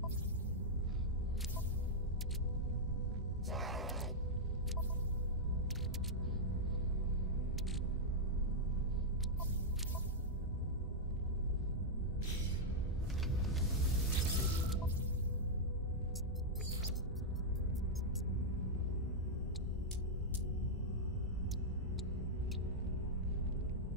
Oh.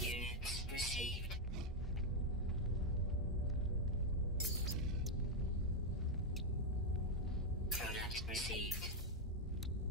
Units received.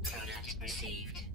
Product received.